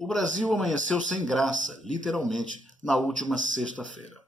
O Brasil amanheceu sem graça, literalmente, na última sexta-feira.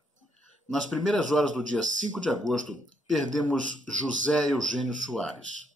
Nas primeiras horas do dia 5 de agosto, perdemos José Eugênio Soares.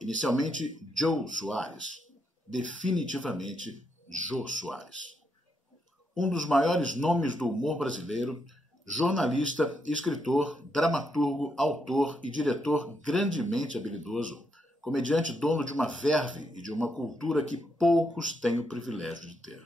Inicialmente, Joe Soares. Definitivamente, Jô Soares. Um dos maiores nomes do humor brasileiro, jornalista, escritor, dramaturgo, autor e diretor grandemente habilidoso, comediante dono de uma verve e de uma cultura que poucos têm o privilégio de ter.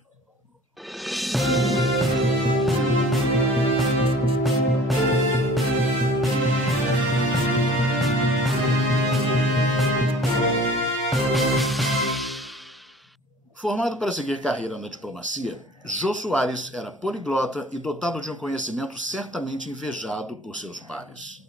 Formado para seguir carreira na diplomacia, Jô Soares era poliglota e dotado de um conhecimento certamente invejado por seus pares.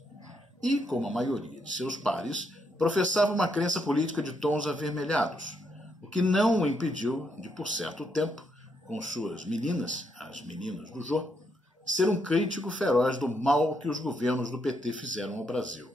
E, como a maioria de seus pares, professava uma crença política de tons avermelhados, o que não o impediu de, por certo tempo, com suas meninas, as meninas do Jô, ser um crítico feroz do mal que os governos do PT fizeram ao Brasil.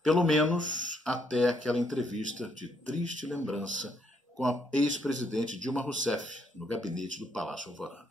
Pelo menos até aquela entrevista de triste lembrança com a ex-presidente Dilma Rousseff no gabinete do Palácio Alvorada.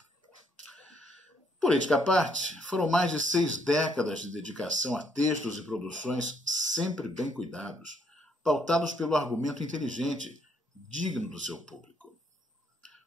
Política à parte, foram mais de seis décadas de dedicação a textos e produções sempre bem cuidados, pautados pelo argumento inteligente, digno do seu público.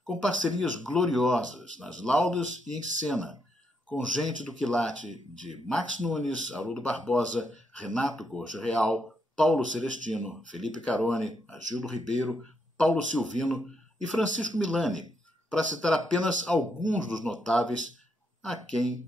Com parcerias gloriosas nas laudas e em cena, com gente do quilate de Max Nunes, Haroldo Barbosa, Renato Corte Real, Paulo Celestino, Felipe Carone, Agildo Ribeiro, Paulo Silvino e Francisco Milani, para citar apenas alguns dos notáveis a quem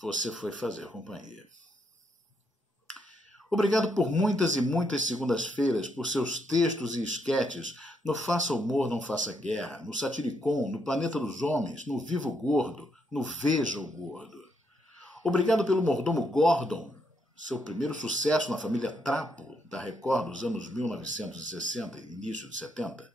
você foi fazer companhia. Obrigado por muitas e muitas segundas-feiras, por seus textos e esquetes no Faça Humor, Não Faça Guerra, no Satiricon, no Planeta dos Homens, no Vivo Gordo, no Veja o Gordo. Obrigado pelo mordomo Gordon, seu primeiro sucesso na família Trapo, da Record dos anos 1960 e início de 70.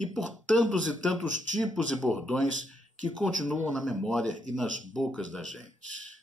E por tantos e tantos tipos e bordões que continuam na memória e nas bocas da gente.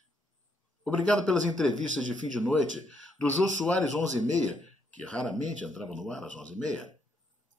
Obrigado pelas entrevistas de fim de noite do Jô Soares 11 e meia, que raramente entrava no ar às 11 e meia,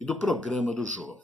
e do programa do Jô.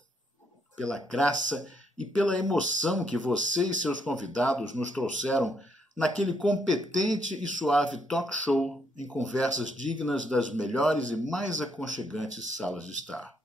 Pela graça e pela emoção que você e seus convidados nos trouxeram naquele competente e suave talk show em conversas dignas das melhores e mais aconchegantes salas de estar.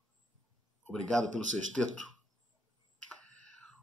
Obrigado pelo sexteto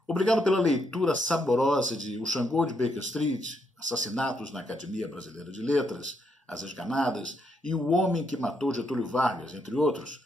Obrigado pela leitura saborosa de O Xangô de Baker Street, Assassinatos na Academia Brasileira de Letras, As Esganadas e O Homem que Matou Getúlio Vargas, entre outros,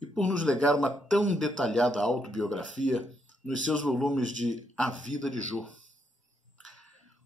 e por nos legar uma tão detalhada autobiografia nos seus volumes de A Vida de Jô.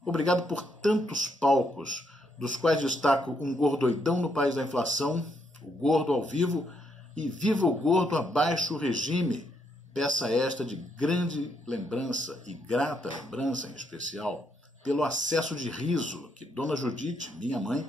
Obrigado por tantos palcos, dos quais destaco Um Gordoidão no País da Inflação, O Gordo ao Vivo e Viva o Gordo Abaixo o Regime, Peça esta de grande lembrança e grata lembrança em especial pelo acesso de riso que Dona Judite, minha mãe,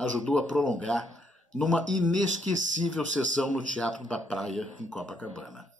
ajudou a prolongar numa inesquecível sessão no Teatro da Praia em Copacabana.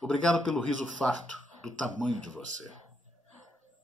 Obrigado pelo riso farto do tamanho de você.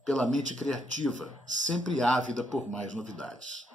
Pela mente criativa, sempre ávida por mais novidades.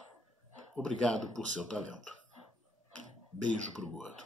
Obrigado por seu talento. Beijo pro gordo.